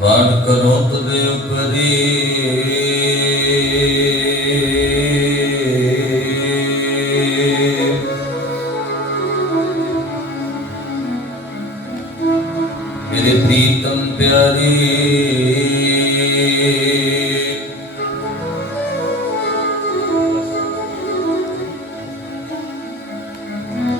ਵਾਣ ਕਰੋ ਤਦੇ ਉਪਰੀ।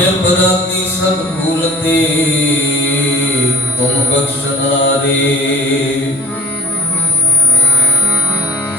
ਅਪਰਾਧੀ ਸਤ ਭੂਲ ਤੇ ਤੁਮ ਬਖਸ਼ਨਾਰੇ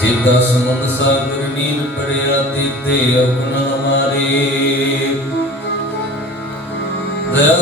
ਜਿਤਾ ਸਮੁੰਦ ਸਾਗਰ ਨੀਰ ਪਰਿਆ ਤੇ ਆਪਣਾ ਮਾਰੇ। ਦਇਆ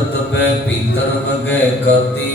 ਬਰਾਬਰ ਤਪੈ ਪੀਤਰ ਵਗੈ ਕਾਤੀ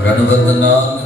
ਰਣਵਤ ਨਾਨਕ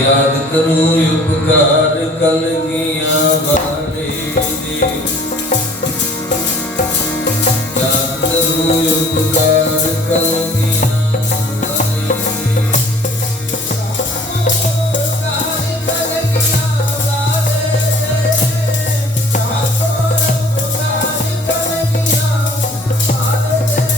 ਯਾਦ ਕਰੋ ਉਪਕਾਰ ਕਲਗੀਆਂ ਵਾਲੇ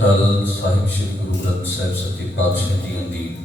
ਜੁਗੋ ਸਾਹਿਬ ਸ੍ਰੀ ਗੁਰੂ ਗ੍ਰੰਥ ਸਾਹਿਬ ਸੱਚੇ ਪਾਤਸ਼ਾਹ ਜੀ ਦੀ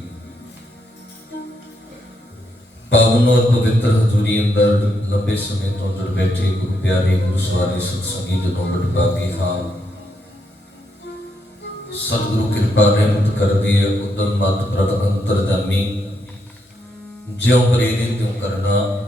ਪਾਵਨ ਔਰ ਪਵਿੱਤਰ ਹਜ਼ੂਰੀ ਅੰਦਰ ਲੰਬੇ ਸਮੇਂ ਤੋਂ ਅੰਦਰ ਬੈਠੇ ਗੁਰੂ ਪਿਆਰੇ ਗੁਰੂ ਸਵਾਰੀ ਸਤਸੰਗੀ ਜਦੋਂ ਵਡਭਾਗੀ ਹਾਂ, ਸਤਿਗੁਰੂ ਕਿਰਪਾ ਰਹਿਮਤ ਕਰਦੀ ਹੈ, ਉਦਮ ਮਤ ਪ੍ਰਭ ਅੰਤਰਜਾਮੀ ਜਿਉ ਪ੍ਰੇਰਿਤ ਤਿਉ ਕਰਨਾ,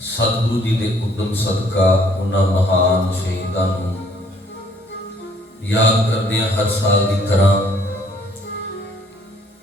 ਸਤਿਗੁਰੂ ਜੀ ਦੇ ਉਦਮ ਸਦਕਾ ਉਹਨਾਂ ਮਹਾਨ ਸ਼ਹੀਦਾਂ ਨੂੰ ਯਾਦ ਕਰਦੇ ਹਾਂ ਹਰ ਸਾਲ ਦੀ ਤਰ੍ਹਾਂ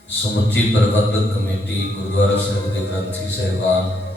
ਸਮੁੱਚੀ ਪ੍ਰਬੰਧਕ ਕਮੇਟੀ ਗੁਰਦੁਆਰਾ ਸਾਹਿਬ ਦੇ ਗ੍ਰੰਥੀ ਸਹਿਬਾਨ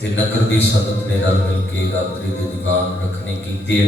ਤੇ ਨਗਰ ਦੀ ਸੰਗਤ ਨੇ ਰਲ ਮਿਲ ਕੇ ਰਾਤਰੀ ਦੇ ਦੀਵਾਨ ਰੱਖਣੇ ਕੀਤੇ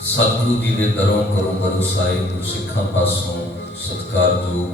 ਸਤਿਗੁਰੂ ਜੀ ਦੇ ਦਰੋਂ ਕਰੋਂ ਬਰਸਾਏ ਗੁਰਸਿੱਖਾਂ ਪਾਸੋਂ ਸਤਿਕਾਰਯੋਗ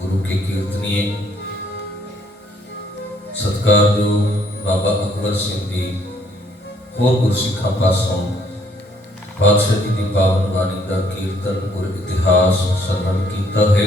ਗੁਰੂ ਕੇ ਕੀਰਤਨੀਏ। ਸਤਿਕਾਰਯੋਗ ਬਾਬਾ ਅਕਬਰ ਸਿੰਘ ਜੀ ਹੋਰ ਗੁਰਸਿੱਖਾਂ ਪਾਸੋਂ ਪਾਤਸ਼ਾਹ ਜੀ ਦੀ ਪਾਵਨ ਬਾਣੀ ਦਾ ਕੀਰਤਨ ਔਰ ਇਤਿਹਾਸ ਸਰਵਣ ਕੀਤਾ ਹੈ।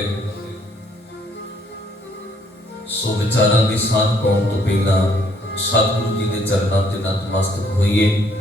ਸੋ ਵਿਚਾਰਾਂ ਦੀ ਸਾਂਝ ਪਾਉਣ ਤੋਂ ਪਹਿਲਾਂ ਸਤਿਗੁਰੂ ਜੀ ਦੇ ਚਰਨਾਂ ਤੇ ਨਤਮਸਤਕ ਹੋਈਏ।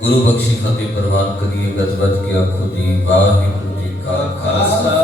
ਗੁਰੂ ਬਖਸ਼ੀ ਫਤਿਹ ਪ੍ਰਵਾਨ ਕਰੀਏ ਗੱਜ ਵੱਜ ਕੇ ਆਖੋ ਜੀ, ਵਾਹਿਗੁਰੂ ਜੀ ਕਾ ਖਾਲਸਾ।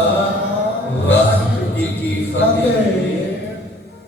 ਵਾਹਿਗੁਰੂ ਜੀ ਕੀ ਫਤਿਹ।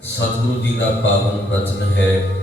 ਸਤਿਗੁਰੂ ਜੀ ਦਾ ਪਾਵਨ ਬਚਨ ਹੈ,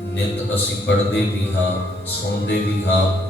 ਨਿਤ ਅਸੀਂ ਪੜ੍ਹਦੇ ਵੀ ਹਾਂ ਸੁਣਦੇ ਵੀ ਹਾਂ।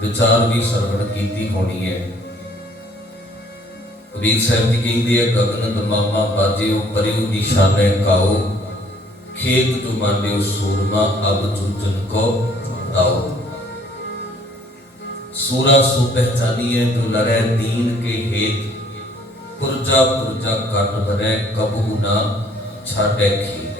ਵਿਚਾਰ ਵੀ ਸਰਵਣ ਕੀਤੀ ਹੋਣੀ ਹੈ। ਕਬੀਰ ਸਾਹਿਬ ਜੀ ਕਹਿੰਦੇ ਆ ਗਗਨ ਦਮਾਮਾ ਬਾਜਿਓ ਪਰਿਉ ਨਿਸ਼ਾਨੇ ਕਾਓ, ਖੇਤ ਤੋਂ ਮੰਡਿਓ ਸੂਰਮਾ, ਅਬ ਚੁੰਚਨ ਕੋ ਆਓ ਸੂਰਾ ਸੋ ਪਹਿਚਾਨੀਏ ਜੋ ਲੜੈ ਦੀਨ ਕੇ ਹੇਤ, ਪੁਰਜਾ ਪੁਰਜਾ ਕਰਨ ਭਰੈ ਕਬੂ ਨਾ ਛਾੜੈ ਖੀਰ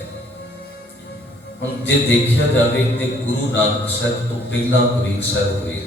ਹੁਣ ਜੇ ਦੇਖਿਆ ਜਾਵੇ ਤੇ ਗੁਰੂ ਨਾਨਕ ਸਾਹਿਬ ਤੋਂ ਪਹਿਲਾਂ ਕਬੀਰ ਸਾਹਿਬ ਹੋਏ।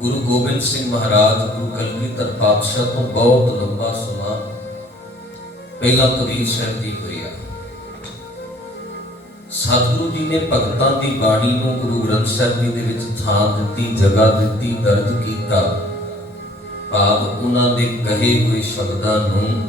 ਗੁਰੂ ਗੋਬਿੰਦ ਸਿੰਘ ਮਹਾਰਾਜ ਗੁਰੂ ਕਲਗੀਧਰ ਪਾਤਸ਼ਾਹ ਤੋਂ ਬਹੁਤ ਲੰਬਾ ਸਮਾਂ ਪਹਿਲਾਂ ਕਬੀਰ ਸਾਹਿਬ ਜੀ ਹੋਏ ਆ। ਸਤਿਗੁਰੂ ਜੀ ਨੇ ਭਗਤਾਂ ਦੀ ਬਾਣੀ ਨੂੰ ਗੁਰੂ ਗ੍ਰੰਥ ਸਾਹਿਬ ਜੀ ਦੇ ਵਿੱਚ ਥਾਂ ਦਿੱਤੀ, ਜਗ੍ਹਾ ਦਿੱਤੀ, ਦਰਜ ਕੀਤਾ। ਭਾਵ ਉਹਨਾਂ ਦੇ ਕਹੇ ਹੋਏ ਸ਼ਬਦਾਂ ਨੂੰ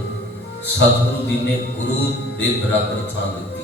ਸਤਿਗੁਰੂ ਜੀ ਨੇ ਗੁਰੂ ਦੇ ਬਰਾਬਰ ਥਾਂ ਦਿੱਤੀ।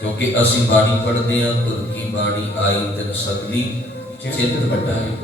ਕਿਉਂਕਿ ਅਸੀਂ ਬਾਣੀ ਪੜ੍ਹਦੇ ਹਾਂ, ਗੁਰ ਕੀ ਬਾਣੀ ਆਈ ਤਿਨ ਸਗਲੀ, ਚਿੰਤ ਵਟਾਈ।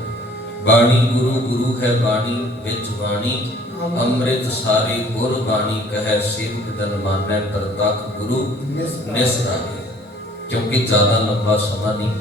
ਬਾਣੀ ਗੁਰੂ ਗੁਰੂ ਹੈ ਬਾਣੀ ਵਿੱਚ ਬਾਣੀ। ਅੰਮ੍ਰਿਤ ਸਾਰੇ ਗੁਰ ਬਾਣੀ ਕਹੈ ਸੇਵਕ ਜਨ ਮਾਨੈ ਪ੍ਰਤੱਖ ਗੁਰੂ ਨਿਸਰਾਏ ਕਿਉਂਕਿ ਜ਼ਿਆਦਾ ਲੰਬਾ ਸਮਾਂ ਨਹੀਂ।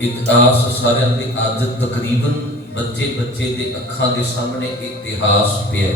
ਇਤਿਹਾਸ ਸਾਰਿਆਂ ਦੇ ਅੱਜ ਤਕਰੀਬਨ ਬੱਚੇ ਬੱਚੇ ਦੇ ਅੱਖਾਂ ਦੇ ਸਾਹਮਣੇ ਇਤਿਹਾਸ ਪਿਆ।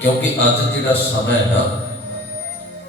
ਕਿਉਂਕਿ ਅੱਜ ਜਿਹੜਾ ਸਮਾਂ ਹੈ ਨਾ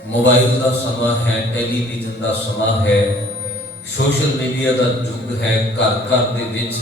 ਮੋਬਾਈਲ ਦਾ ਸਮਾਂ ਹੈ ਟੈਲੀਵਿਜ਼ਨ ਦਾ ਸਮਾਂ ਹੈ ਸੋਸ਼ਲ ਮੀਡੀਆ ਦਾ ਯੁੱਗ ਹੈ ਘਰ ਘਰ ਦੇ ਵਿੱਚ।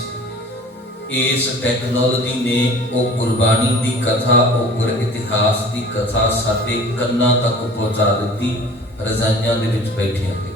ਇਸ ਟੈਕਨੋਲੋਜੀ ਨੇ ਉਹ ਕੁਰਬਾਨੀ ਦੀ ਕਥਾ, ਉਹ ਗੁਰ ਇਤਿਹਾਸ ਦੀ ਕਥਾ ਸਾਡੇ ਕੰਨਾਂ ਤੱਕ ਪਹੁੰਚਾ ਦਿੱਤੀ, ਰਜ਼ਾਈਆਂ ਦੇ ਵਿੱਚ ਬੈਠਿਆਂ ਦੇ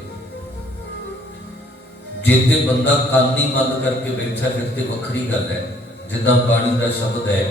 ਜੇ ਤੇ ਬੰਦਾ ਕੰਨ ਹੀ ਬੰਦ ਕਰਕੇ ਬੈਠਾ, ਫਿਰ ਤੇ ਵੱਖਰੀ ਗੱਲ ਹੈ। ਜਿੱਦਾਂ ਬਾਣੀ ਦਾ ਸ਼ਬਦ ਹੈ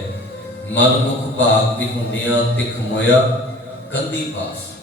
ਮਨਮੁਖ ਭਾਗ ਦੀ ਹੁੰਦਿਆਂ ਤਿਖ ਮੋਇਆ, ਕੰਦੀ ਪਾਸ।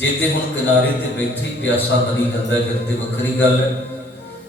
ਜੇ ਤੇ ਹੁਣ ਕਿਨਾਰੇ ਤੇ ਬੈਠੀ ਪਿਆਸਾ ਮਰੀ ਜਾਂਦਾ ਫਿਰ ਤੇ ਵੱਖਰੀ ਗੱਲ ਹੈ।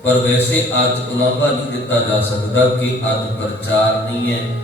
ਪਰ ਵੈਸੇ ਅੱਜ ਉਲਾਂਭਾ ਨਹੀਂ ਦਿੱਤਾ ਜਾ ਸਕਦਾ ਕਿ ਅੱਜ ਪ੍ਰਚਾਰ ਨਹੀਂ ਹੈ,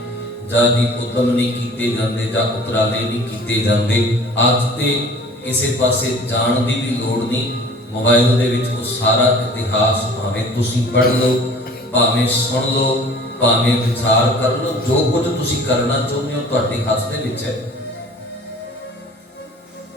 ਜਾਂ ਦੀ ਉਦਮ ਨਹੀਂ ਕੀਤੇ ਜਾਂਦੇ, ਜਾਂ ਉਪਰਾਲੇ ਨਹੀਂ ਕੀਤੇ ਜਾਂਦੇ। ਅੱਜ ਤੇ ਕਿਸੇ ਪਾਸੇ ਜਾਣ ਦੀ ਵੀ ਲੋੜ ਨਹੀਂ। ਮੋਬਾਈਲ ਦੇ ਵਿੱਚ ਉਹ ਸਾਰਾ ਇਤਿਹਾਸ ਭਾਵੇਂ ਤੁਸੀਂ ਪੜ੍ਹ ਲਓ, ਭਾਵੇਂ ਸੁਣ ਲਓ, ਭਾਵੇਂ ਵਿਚਾਰ ਕਰ ਲਓ, ਜੋ ਕੁਝ ਤੁਸੀਂ ਕਰਨਾ ਚਾਹੁੰਦੇ ਹੋ ਤੁਹਾਡੇ ਹੱਥ ਦੇ ਵਿੱਚ ਹੈ।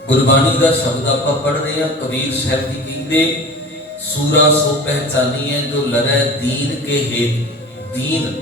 ਗੁਰਬਾਣੀ ਦਾ ਸ਼ਬਦ ਆਪਾਂ ਪੜ੍ਹ ਰਹੇ ਹਾਂ, ਕਬੀਰ ਸਾਹਿਬ ਜੀ ਕਹਿੰਦੇ, ਸੂਰਾ ਸੋ ਪਹਿਚਾਨੀਏ ਜੋ ਲੜੈ ਦੀਨ ਕੇ ਹੇਤ। ਦੀਨ।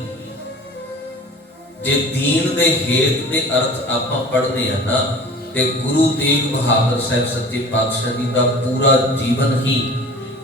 ਜੇ ਦੀਨ ਦੇ ਹੇਤ ਦੇ ਅਰਥ ਆਪਾਂ ਪੜ੍ਹਦੇ ਆ ਨਾ, ਤੇ ਗੁਰੂ ਤੇਗ ਬਹਾਦਰ ਸਾਹਿਬ ਸੱਚੇ ਪਾਤਸ਼ਾਹ ਜੀ ਦਾ ਪੂਰਾ ਜੀਵਨ ਹੀ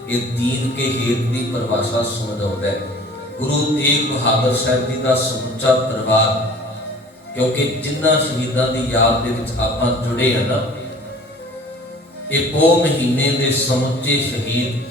ਇਹ ਦੀਨ ਕੇ ਹੇਤ ਦੀ ਪਰਿਭਾਸ਼ਾ ਸਮਝਾਉਂਦਾ ਹੈ। ਗੁਰੂ ਤੇਗ ਬਹਾਦਰ ਸਾਹਿਬ ਜੀ ਦਾ ਸਮੁੱਚਾ ਪਰਿਵਾਰ, ਕਿਉਂਕਿ ਜਿਨ੍ਹਾਂ ਸ਼ਹੀਦਾਂ ਦੀ ਯਾਦ ਦੇ ਵਿੱਚ ਆਪਾਂ ਜੁੜੇ ਆ ਨਾ ਇਹ ਪੋ ਮਹੀਨੇ ਦੇ ਸਮੁੱਚੇ ਸ਼ਹੀਦ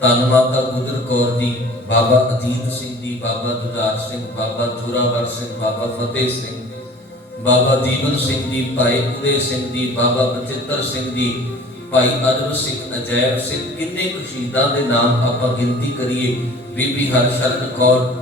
ਧੰਨ ਗੁਜਰ ਕੌਰ ਜੀ ਬਾਬਾ ਅਜੀਤ ਸਿੰਘ ਜੀ ਬਾਬਾ ਜੁਝਾਰ ਸਿੰਘ, ਬਾਬਾ ਜੋਰਾਵਰ ਸਿੰਘ, ਬਾਬਾ ਫਤਿਹ ਸਿੰਘ, ਬਾਬਾ ਜੀਵਨ ਸਿੰਘ ਜੀ ਭਾਈ ਉਦੇ ਸਿੰਘ ਜੀ ਬਾਬਾ ਬਚਿੱਤਰ ਸਿੰਘ ਜੀ ਭਾਈ ਅਜਬ ਸਿੰਘ, ਅਜੈਬ ਸਿੰਘ, ਕਿੰਨੇ ਕੁ ਸ਼ਹੀਦਾਂ ਦੇ ਨਾਮ ਆਪਾਂ ਗਿਣਤੀ ਕਰੀਏ, ਬੀਬੀ ਹਰਸ਼ਰਨ ਕੌਰ।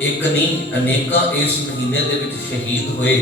ਇੱਕ ਨਹੀਂ, ਅਨੇਕਾਂ ਇਸ ਮਹੀਨੇ ਦੇ ਵਿੱਚ ਸ਼ਹੀਦ ਹੋਏ।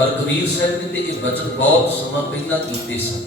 ਪਰ ਕਬੀਰ ਸਾਹਿਬ ਨੇ ਤੇ ਇਹ ਬਚਨ ਬਹੁਤ ਸਮਾਂ ਪਹਿਲਾਂ ਕੀਤੇ ਸਨ।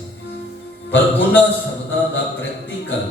ਪਰ ਉਹਨਾਂ ਸ਼ਬਦਾਂ ਦਾ ਪ੍ਰੈਕਟੀਕਲ,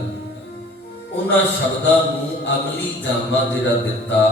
ਉਹਨਾਂ ਸ਼ਬਦਾਂ ਨੂੰ ਅਮਲੀ ਜਾਮਾ ਜਿਹੜਾ ਦਿੱਤਾ,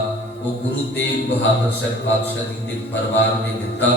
ਉਹ ਗੁਰੂ ਤੇਗ ਬਹਾਦਰ ਸਾਹਿਬ ਪਾਤਸ਼ਾਹ ਜੀ ਦੇ ਪਰਿਵਾਰ ਨੇ ਦਿੱਤਾ।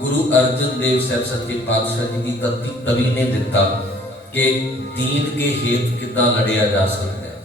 ਗੁਰੂ ਅਰਜਨ ਦੇਵ ਸਾਹਿਬ ਸੱਚੇ ਪਾਤਸ਼ਾਹ ਜੀ ਦੀ ਤਤੀ ਤਵੀ ਨੇ ਦਿੱਤਾ ਕਿ ਦੀਨ ਕੇ ਹੇਤ ਕਿੱਦਾਂ ਲੜਿਆ ਜਾ ਸਕਦਾ ਹੈ।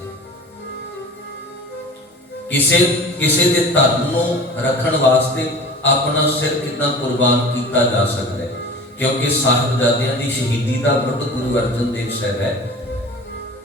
ਕਿਸੇ ਕਿਸੇ ਦੇ ਧਰਮ ਨੂੰ ਰੱਖਣ ਵਾਸਤੇ ਆਪਣਾ ਸਿਰ ਕਿੱਦਾਂ ਕੁਰਬਾਨ ਕੀਤਾ ਜਾ ਸਕਦਾ ਹੈ? ਕਿਉਂਕਿ ਸਾਹਿਬਜ਼ਾਦਿਆਂ ਦੀ ਸ਼ਹੀਦੀ ਦਾ ਮੁੱਢ ਗੁਰੂ ਅਰਜਨ ਦੇਵ ਸਾਹਿਬ ਹੈ।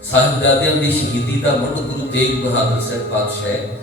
ਸਾਹਿਬਜ਼ਾਦਿਆਂ ਦੀ ਸ਼ਹੀਦੀ ਦਾ ਮੁੱਢ ਗੁਰੂ ਤੇਗ ਬਹਾਦਰ ਸਾਹਿਬ ਪਾਤਸ਼ਾਹ ਹੈ।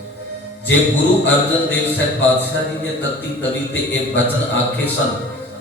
ਜੇ ਗੁਰੂ ਅਰਜਨ ਦੇਵ ਸਾਹਿਬ ਪਾਤਸ਼ਾਹ ਜੀ ਨੇ ਤਤੀ ਤਵੀ ਤੇ ਇਹ ਬਚਨ ਆਖੇ ਸਨ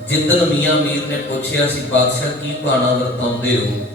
ਜਿੱਦਨ ਮੀਆਂ ਮੀਰ ਨੇ ਪੁੱਛਿਆ ਸੀ, ਪਾਤਸ਼ਾਹ, ਕੀ ਬਾਣਾ ਵਰਤਾਉਂਦੇ ਹੋ?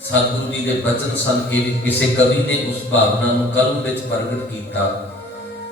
ਸਤਿਗੁਰੂ ਜੀ ਦੇ ਬਚਨ ਸਨ ਕਿ ਕਿਸੇ ਕਵੀ ਨੇ ਉਸ ਭਾਵਨਾ ਨੂੰ ਕਲਮ ਵਿੱਚ ਪ੍ਰਗਟ ਕੀਤਾ।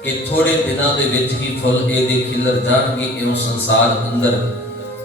ਕਿ ਥੋੜੇ ਦਿਨਾਂ ਦੇ ਵਿੱਚ ਹੀ ਫੁੱਲ ਇਹਦੇ ਖਿਲਰ ਜਾਣਗੇ, ਇਉਂ ਸੰਸਾਰ ਅੰਦਰ।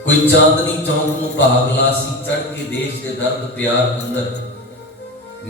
ਕੋਈ ਚਾਂਦਨੀ ਚੌਂਕ ਨੂੰ ਭਾਗ ਲਾਸੀ ਚੜ ਕੇ ਦੇਸ਼ ਦੇ ਦਰਦ ਪਿਆਰ ਅੰਦਰ।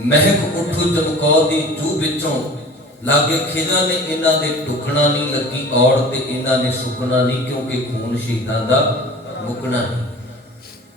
ਮਹਿਕ ਉਠੂ ਚਮਕੌਰ ਦੀ ਜੂ ਵਿੱਚੋਂ। ਲਾਗੇ ਖਿਜਾ ਨੇ ਇਹਨਾਂ ਦੇ ਟੁਕਣਾ ਨਹੀਂ ਲੱਗੀ ਔੜ ਤੇ ਇਹਨਾਂ ਨੇ ਸੁਕਣਾ ਨਹੀਂ, ਕਿਉਂਕਿ ਖੂਨ ਸ਼ਹੀਦਾਂ ਦਾ ਮੁਕਣਾ ਨਹੀਂ।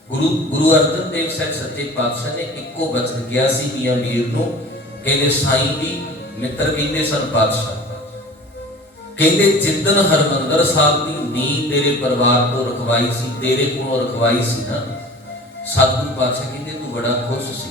ਗੁਰੂ ਗੁਰੂ ਅਰਜਨ ਦੇਵ ਸਾਹਿਬ ਸੱਚੇ ਪਾਤਸ਼ਾਹ ਨੇ ਇੱਕੋ ਬਚਨ ਗਿਆ ਸੀ ਮੀਆਂ ਮੀਰ ਨੂੰ, ਕਹਿੰਦੇ ਸਾਈਂ ਦੀ ਮਿੱਤਰ ਕਹਿੰਦੇ ਸਨ ਪਾਤਸ਼ਾਹ। ਕਹਿੰਦੇ ਜਿੱਦਨ ਹਰਮੰਦਰ ਸਾਹਿਬ ਦੀ ਨੀਂਹ ਤੇਰੇ ਪਰਿਵਾਰ ਤੋਂ ਰਖਵਾਈ ਸੀ, ਤੇਰੇ ਕੋਲੋਂ ਰਖਵਾਈ ਸੀ ਨਾ ਸਤਿਗੁਰੂ ਪਾਤਸ਼ਾਹ ਕਹਿੰਦੇ, ਤੂੰ ਬੜਾ ਖੁਸ਼ ਸੀ,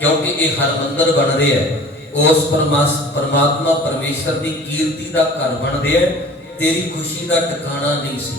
ਕਿਉਂਕਿ ਇਹ ਹਰਮੰਦਰ ਬਣ ਰਿਹਾ ਹੈ। ਉਸ ਪਰਮਾਸ, ਪਰਮਾਤਮਾ ਪਰਮੇਸ਼ਰ ਦੀ ਕੀਰਤੀ ਦਾ ਘਰ ਬਣ ਰਿਹਾ ਹੈ, ਤੇਰੀ ਖੁਸ਼ੀ ਦਾ ਟਿਕਾਣਾ ਨਹੀਂ ਸੀ।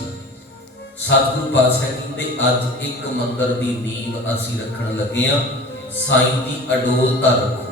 ਸਤਿਗੁਰੂ ਪਾਤਸ਼ਾਹ ਕਹਿੰਦੇ, ਅੱਜ ਇੱਕ ਮੰਦਰ ਦੀ ਨੀਂਵ ਅਸੀਂ ਰੱਖਣ ਲੱਗੇ ਆ ਸਾਈਂ ਦੀ ਅਡੋਲਤਾ ਰੱਖੋ।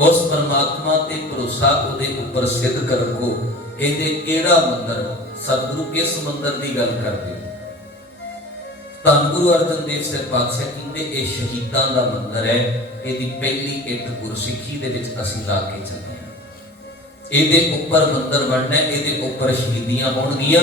ਉਸ ਪਰਮਾਤਮਾ ਤੇ ਭਰੋਸਾ ਉਹਦੇ ਉੱਪਰ ਸਿੱਧ ਰੱਖੋ ਕਹਿੰਦੇ, ਕਿਹੜਾ ਮੰਦਰ? ਸਤਿਗੁਰੂ ਕਿਸ ਮੰਦਰ ਦੀ ਗੱਲ ਕਰਦੇ? ਧੰਨ ਗੁਰੂ ਅਰਜਨ ਦੇਵ ਸਾਹਿਬ ਪਾਤਸ਼ਾਹ ਕਹਿੰਦੇ, ਇਹ ਸ਼ਹੀਦਾਂ ਦਾ ਮੰਦਰ ਹੈ। ਇਹਦੀ ਪਹਿਲੀ ਇੱਟ ਗੁਰਸਿੱਖੀ ਦੇ ਵਿੱਚ ਅਸੀਂ ਲਾ ਕੇ ਚੱਲੇ ਹਾਂ। ਇਹਦੇ ਉੱਪਰ ਮੰਦਰ ਬਣਨਾ ਇਹਦੇ ਉੱਪਰ ਸ਼ਹੀਦੀਆਂ ਹੋਣਗੀਆਂ।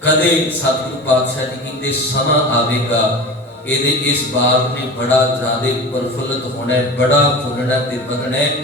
ਕਦੇ ਸਤਿਗੁਰੂ ਪਾਤਸ਼ਾਹ ਜੀ ਕਹਿੰਦੇ, ਸਮਾਂ ਆਵੇਗਾ ਇਹਦੇ ਇਸ ਬਾਗ ਨੇ ਬੜਾ ਜ਼ਿਆਦਾ ਪ੍ਰਫੁੱਲਤ ਹੋਣਾ ਹੈ, ਬੜਾ ਫੁੱਲਣਾ ਤੇ ਵਧਣਾ ਹੈ।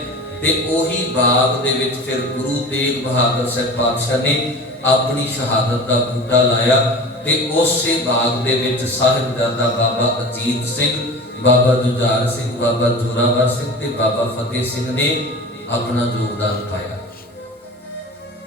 ਤੇ ਉਹੀ ਬਾਗ ਦੇ ਵਿੱਚ ਫਿਰ ਗੁਰੂ ਤੇਗ ਬਹਾਦਰ ਸਾਹਿਬ ਪਾਤਸ਼ਾਹ ਨੇ ਆਪਣੀ ਸ਼ਹਾਦਤ ਦਾ ਬੂਟਾ ਲਾਇਆ ਤੇ ਉਸੇ ਬਾਗ ਦੇ ਵਿੱਚ ਸਾਹਿਬਜ਼ਾਦਾ ਬਾਬਾ ਅਜੀਤ ਸਿੰਘ, ਬਾਬਾ ਜੁਝਾਰ ਸਿੰਘ, ਬਾਬਾ ਜੋਰਾਵਰ ਸਿੰਘ ਤੇ ਬਾਬਾ ਫਤਿਹ ਸਿੰਘ ਨੇ ਆਪਣਾ ਯੋਗਦਾਨ ਪਾਇਆ।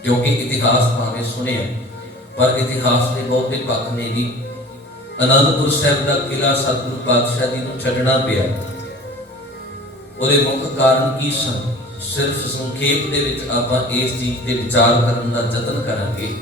ਕਿਉਂਕਿ ਇਤਿਹਾਸ ਭਾਵੇਂ ਸੁਣਿਆ, ਪਰ ਇਤਿਹਾਸ ਦੇ ਬਹੁਤੇ ਪੱਖ ਨੇ ਵੀ ਅਨੰਦਪੁਰ ਸਾਹਿਬ ਦਾ ਕਿਲਾ ਸਤਿਗੁਰੂ ਪਾਤਸ਼ਾਹ ਜੀ ਨੂੰ ਛੱਡਣਾ ਪਿਆ। ਉਹਦੇ ਮੁੱਖ ਕਾਰਨ ਕੀ ਸਨ? ਸਿਰਫ ਸੰਖੇਪ ਦੇ ਵਿੱਚ ਆਪਾਂ ਇਸ ਚੀਜ਼ ਤੇ ਵਿਚਾਰ ਕਰਨ ਦਾ ਯਤਨ ਕਰਾਂਗੇ।